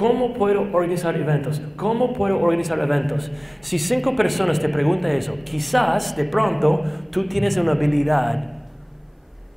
¿Cómo puedo organizar eventos? ¿Cómo puedo organizar eventos? Si cinco personas te preguntan eso, quizás de pronto tú tienes una habilidad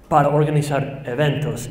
para organizar eventos.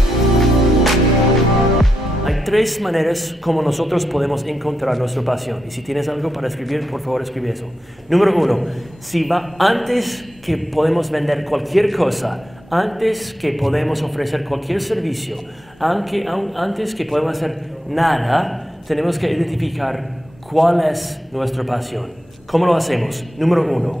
Tres maneras como nosotros podemos encontrar nuestra pasión. Y si tienes algo para escribir, por favor escribe eso. Número uno, si va antes que podemos vender cualquier cosa, antes que podemos ofrecer cualquier servicio, aunque, antes que podemos hacer nada, tenemos que identificar cuál es nuestra pasión. ¿Cómo lo hacemos? Número uno,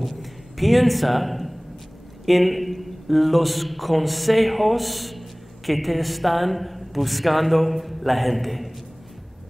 piensa en los consejos que te están buscando la gente.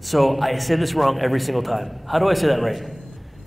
So I say this wrong every single time. How do I say that right?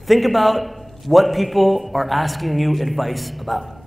Think about what people are asking you advice about.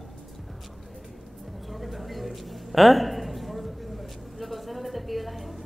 ¿Eh?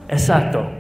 Exacto.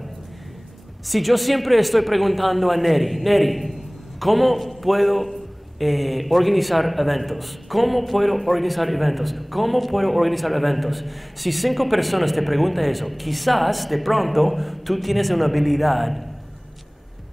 Si yo siempre estoy preguntando a Neri, Neri, ¿cómo puedo eh, organizar eventos. ¿Cómo puedo organizar eventos? ¿Cómo puedo organizar eventos? Si cinco personas te preguntan eso, quizás de pronto tú tienes una habilidad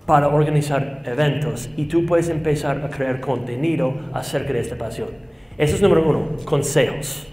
para organizar eventos y tú puedes empezar a crear contenido acerca de esta pasión. Eso es número uno, consejos.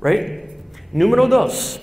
Right? Número dos,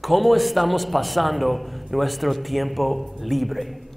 ¿cómo estamos pasando nuestro tiempo libre?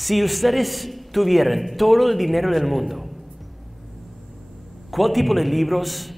Si ustedes tuvieran todo el dinero del mundo, ¿cuál tipo de libros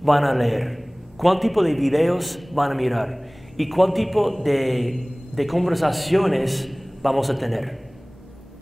van a leer? ¿Cuál tipo de videos van a mirar? ¿Y cuál tipo de, conversaciones vamos a tener?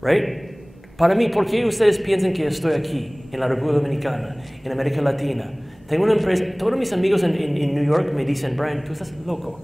Right? Para mí, ¿por qué ustedes piensan que estoy aquí, en la República Dominicana, en América Latina? Tengo una empresa, todos mis amigos en, en New York me dicen, Brian, tú estás loco.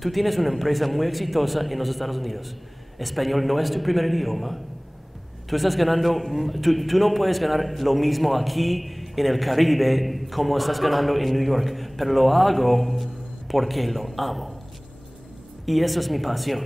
Tú tienes una empresa muy exitosa en los Estados Unidos. Español no es tu primer idioma. Tú estás ganando, tú, no puedes ganar lo mismo aquí en el Caribe como estás ganando en New York, pero lo hago porque lo amo. Y eso es mi pasión.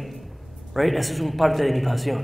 Right? Eso es un parte de mi pasión.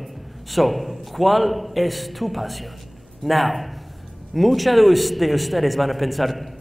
So, ¿cuál es tu pasión? Now, muchos de ustedes van a pensar,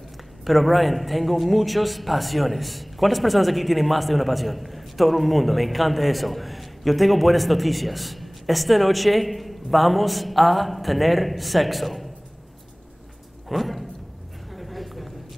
pero Brian, tengo muchas pasiones. ¿Cuántas personas aquí tienen más de una pasión? Todo el mundo, me encanta eso. Yo tengo buenas noticias. Esta noche vamos a tener sexo. ¿Ah?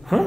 ¿Ah?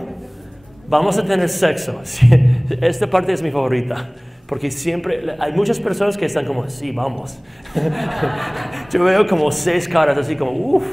Vamos a tener sexo. Esta parte es mi favorita. Porque siempre hay muchas personas que están como, sí, vamos. Yo veo como seis caras así como, uff,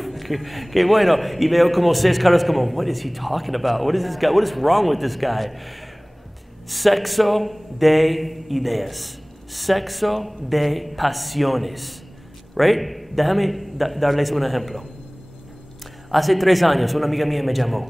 qué, bueno. Y veo como seis caras como, what is he talking about? What is this guy? What is wrong with this guy? Sexo de ideas sexo de pasiones. Right? Déjame darles un ejemplo. Hace tres años una amiga mía me llamó.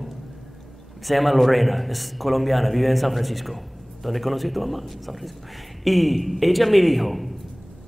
Se llama Lorena, es colombiana, vive en San Francisco. ¿Dónde conocí a tu mamá? San Francisco. Y ella me dijo,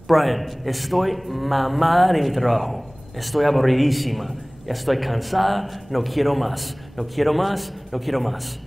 Brian, estoy mamada de mi trabajo. Estoy aburridísima. Estoy cansada, no quiero más. No quiero más, no quiero más.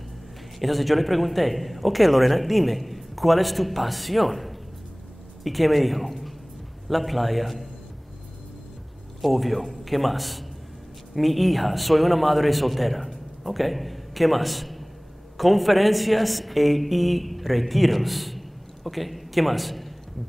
Entonces yo le pregunté, ok Lorena, dime, ¿cuál es tu pasión? ¿Y qué me dijo? La playa. Obvio. ¿Qué más? Mi hija. Soy una madre soltera. Ok. ¿Qué más? Conferencias e, y retiros. Ok. ¿Qué más?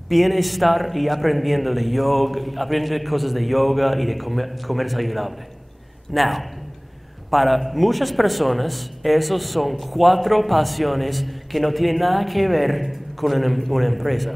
Bienestar y aprendiendo de yoga, aprendiendo cosas de yoga y de comer, saludable. Now, para muchas personas, esos son cuatro pasiones que no tienen nada que ver con una empresa.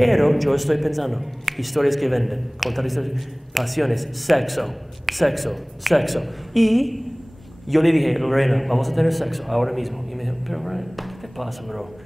Pero yo estoy pensando, historias que venden, contar historias, pasiones, sexo, sexo, sexo. Y yo le dije, Lorena, vamos a tener sexo ahora mismo. Y me dijo, pero Brian, ¿qué te pasa, bro?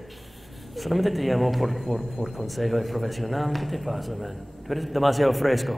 Solamente te llamo por, por, por consejo de profesional. ¿Qué te pasa, man? Tú eres demasiado fresco.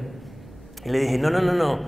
Y le dije, no, no, no, no.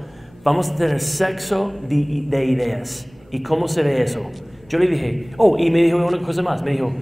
Vamos a tener sexo de, de ideas. ¿Y cómo se ve eso? Yo le dije, oh, y me dijo una cosa más. Me dijo,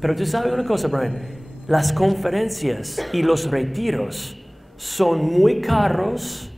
pero tú sabes una cosa, Brian las conferencias y los retiros son muy caros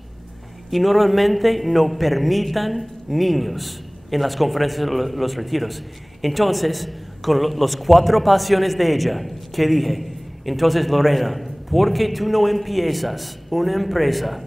y normalmente no permitan niños en las conferencias y los retiros. Entonces, con las cuatro pasiones de ella, ¿qué dije? Entonces, Lorena, ¿por qué tú no empiezas una empresa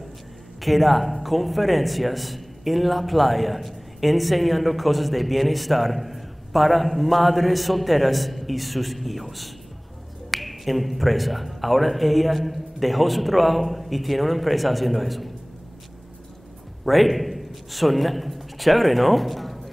que da conferencias en la playa enseñando cosas de bienestar para madres solteras y sus hijos. Empresa. Ahora ella dejó su trabajo y tiene una empresa haciendo eso. Right? Son chévere, ¿no?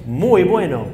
Muy bueno.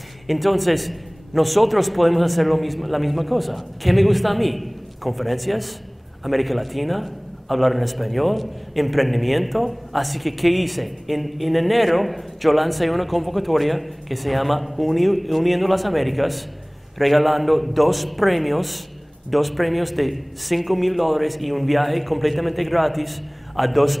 Entonces, nosotros podemos hacer lo mismo, la misma cosa. ¿Qué me gusta a mí? Conferencias, América Latina, hablar en español, emprendimiento. Así que, ¿qué hice? En, enero yo lancé una convocatoria que se llama Uniendo las Américas, regalando dos premios, dos premios de 5 mil dólares y un viaje completamente gratis a dos,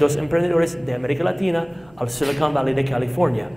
dos emprendedores de América Latina al Silicon Valley de California.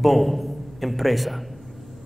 Boom, empresa.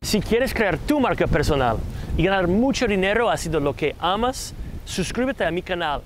Si quieres crear tu marca personal y ganar mucho dinero haciendo lo que amas, suscríbete a mi canal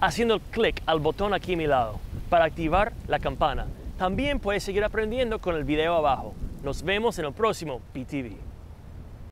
haciendo clic al botón aquí a mi lado para activar la campana. También puedes seguir aprendiendo con el video abajo. Nos vemos en el próximo PTV.